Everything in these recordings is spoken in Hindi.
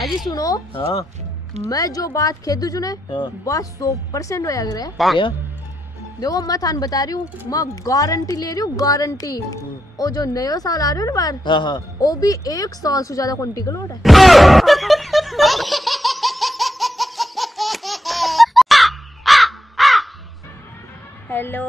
अजी सुनो। हाँ। मैं जो बात खेदू चुने हाँ। बस सौ परसेंट हो जाएगा रे देखो मैं थान बता रही हूँ मैं गारंटी ले रही हूँ गारंटी। हम्म, वो जो नयो साल आ रहे हो ना बार हाँ हाँ। वो भी एक साल से ज़्यादा क्वांटी का लोड है? हेलो?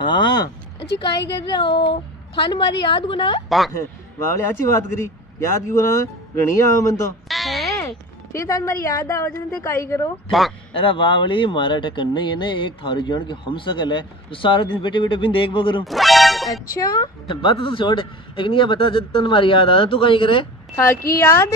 हाँ। जी काई कर रहे हो? थान हमारी याद गुना? बावली अच्छी बात करी। याद क्यों ना घनी आवा मन तो। है फिर थान हमारी याद आओ जने थे काई करो। अरे बावली मारा टकन नहीं है ना एक थारी जन की हम सकल है तो सारा दिन बेटे बेटे बिन देख बो करूँ अच्छा बात तो छोड़ लेकिन ये बता जब तन हमारी याद आ तू कहीं करे? था की याद?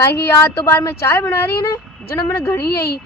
था की याद तो बार में चाय बना रही ने जना मैंने घड़ी आई।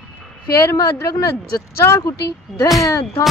फिर मैं अदरक ना जच्चा कुटी धे। धा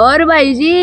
और भाई जी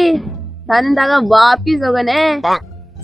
थाने दागा वापिस हो गए ने।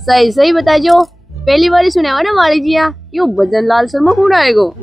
सही सही बता जो पहली बार सुना हो ना मारी जी क्यों भजन लाल शर्मा कौन आएगो?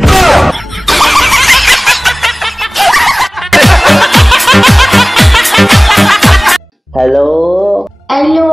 हेलो। हेलो।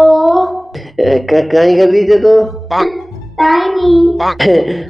कहीं कर दीजिए तो। ताई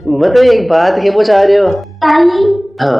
मतलब एक बात के वो चाह रहे हो? हाँ।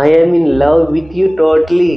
I am in love with you totally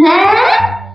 हैं?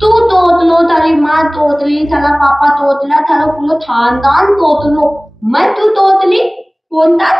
तू तोतलो तारी माँ तोतली थारा पापा तोतला थारा पूरा खानदान तोतलो। मैं तू तोतली कौन था?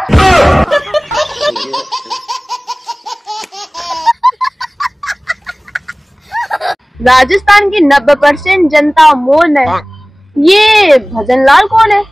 राजस्थान की नब्बे परसेंट जनता मौन है। ये भजन लाल कौन है?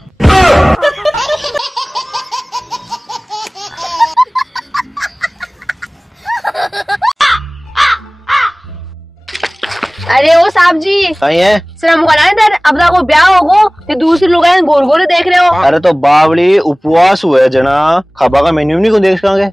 अरे ओ साहब जी कहीं है। शर्म करा इधर अब को ब्याह होगो ते दूसरे लोग गोर गोरे देख रहे हो। अरे तो बावली उपवास हुए जना खाबा का मेन्यू नहीं को देख सकांगे।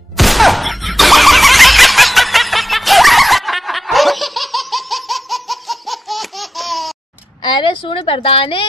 अरे सुन प्रधाने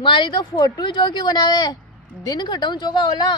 मारी तो फ़ोटो ही चौकी बनावे? दिन खटाऊ चौका होला।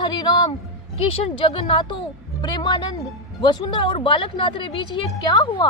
हे हरि राम किशन जगन्नाथो प्रेमानंद वसुंधरा और बालक नाथ के बीच ये क्या हुआ?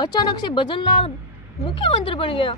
अचानक से भजन लाल मुख्यमंत्री बन गया।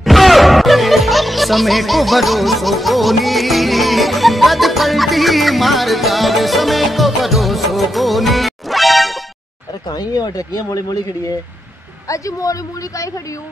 समय को भरोसो कोनी पद पलटी मार जावे समय को भरोसो कोनी। अरे कहीं है टकियाँ मोड़ी मोड़ी खड़ी है? अजी मोरी मोरी काई खड़ी हूँ?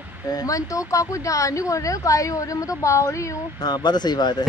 मन तो का कुछ जान नहीं कर रहे हो काई हो रहे मैं तो बावड़ी हूँ हाँ। बात तो सही बात है।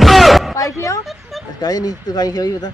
काई किया? कहीं नहीं तू कहीं खेली बता।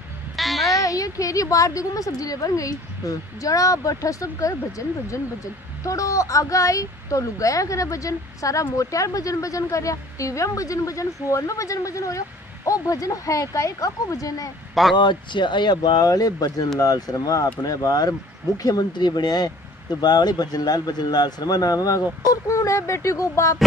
ये खेरी बाहर देखो मैं सब्ज़ी ले बन गई। हम्म। जरा बट्ठा सब कर भजन भजन भजन। थोड़ो आगे आई तो लुग गया करे भजन। सारा मोटियार भजन भजन कर रहा। टीवी में भजन भजन फ़ोन में भजन भजन हो रहा। ओ भजन है का? एक अको भजन है। अच्छा अया बावले भजन लाल शर्मा अपने बार मुख्यमंत्री बनया है। तो बावली भजन लाल भजन लाल शर्मा नाम है मांगो। और कौन है बेटी को बाप?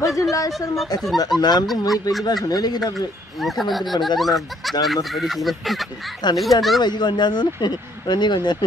भजन लाल शर्मा ऐसे ना, नाम तो मैं पहली बार सुने लेकिन अब मुख्यमंत्री बन गया जनाब जानना तो पड़ी चीज़ है थाने भी जानते हो भाई जी कौन जानते हो ना? उन्हीं कौन जानते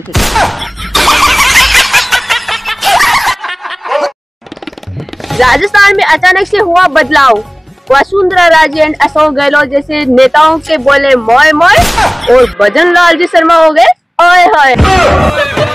राजस्थान में अचानक से हुआ बदलाव। वसुंधरा राजे एंड अशोक गहलोत जैसे नेताओं के बोले मोय मोय और भजन लाल जी शर्मा हो गए ओए होए